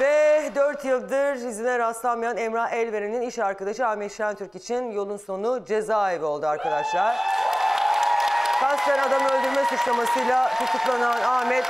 Ve 4 yıldır izine rastlanmayan Emrah Elveren'in iş arkadaşı Ahmet Şentürk için yolun sonu cezaevi oldu arkadaşlar. Kasten adam öldürme suçlamasıyla tutuklanan Ahmet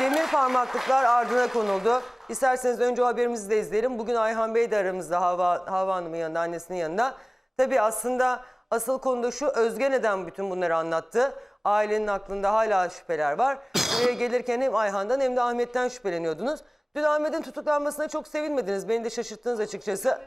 demir parmaklıklar ardına konuldu. İsterseniz önce haberimizi de izleyelim. Bugün Ayhan Bey de aramızda Hava, Hava Hanım'ın yanında, annesinin yanında. Tabii aslında asıl konuda şu Özge neden bütün bunları anlattı. Ailenin aklında hala şüpheler var. Buraya gelirken hem Ayhan'dan hem de Ahmet'ten şüpheleniyordunuz. Dün Ahmet'in tutuklanmasına çok sevinmediniz. Beni de şaşırttınız açıkçası.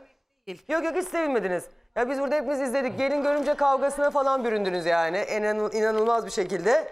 Yok yok hiç sevinmediniz. Ya biz burada hepimiz izledik. Gelin görümce kavgasına falan büründünüz yani. İnanıl- inanılmaz bir şekilde.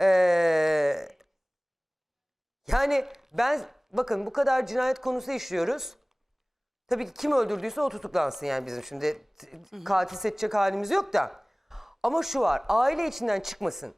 Ee, yani ben bakın bu kadar cinayet konusu işliyoruz. Tabii ki kim öldürdüyse o tutuklansın yani bizim şimdi katil seçecek halimiz yok da. Ama şu var aile içinden çıkmasın.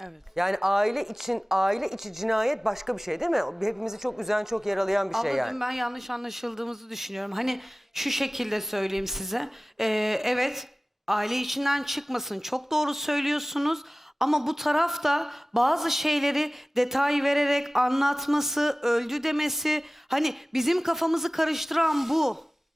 Evet. Yani aile için aile içi cinayet başka bir şey değil mi? Hepimizi çok üzen, çok yaralayan bir şey Abla yani. ben yanlış anlaşıldığımızı düşünüyorum. Hani şu şekilde söyleyeyim size. Ee, evet aile içinden çıkmasın. Çok doğru söylüyorsunuz. Ama bu tarafta bazı şeyleri detay vererek anlatması, öldü demesi hani bizim kafamızı karıştıran bu.